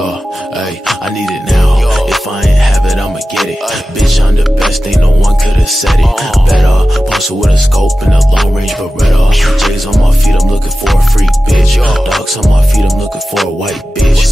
Yo, hey, I need it now. If I ain't have it, I'ma get it. Bitch, I'm the best, ain't no one could've said it. Better, posted with a scope and a long range Beretta. J's on my feet, I'm looking for a freak bitch. Doc's on my feet, I'm looking for a white bitch.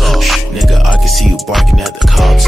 Nigga, I can see you barking at the cops.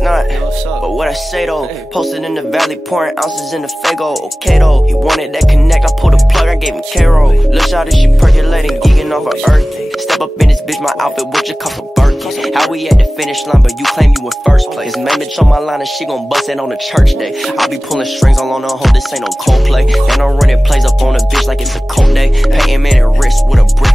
Nigga snot. But what I say though, posted in the valley, pouring ounces in the Faygo. Okay though, he wanted that connect, I pulled a plug, I gave him Karo. Look this shit percolating, geeking off of earth. Step up in this bitch, my outfit, what you cost for Birkies? How we at the finish line, but you claim you in first place. Main bitch on my line, and she gon' bust it on the church day. I be pulling strings all on the hoe, this ain't no Coldplay. And I'm running plays up on a bitch like it's a cold day. Painting man and wrist with a brick,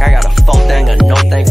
I got a full thing, a no thing man.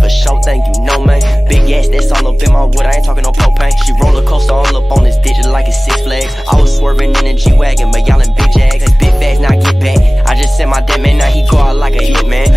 Big ass, that's all up in my wood, I ain't talking no propane. She roller coaster all up on this digit like it's Six Flags. I was swerving in a G Wagon, but y'all in big jags. Big bags, now get back. I just sent my dead man, now he go out like a hit man.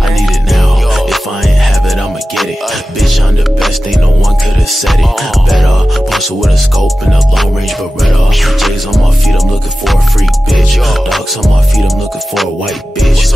I need it now. If I ain't have it, I'ma get it. Bitch, I'm the best, ain't no one could've said it. Better, posted with a scope and a long range Beretta. J's on my feet, I'm looking for a freak bitch. Doc's on my feet, I'm looking for a white bitch.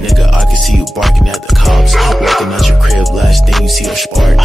Nigga, I can see you barking at the cops. Walking out your see a spark.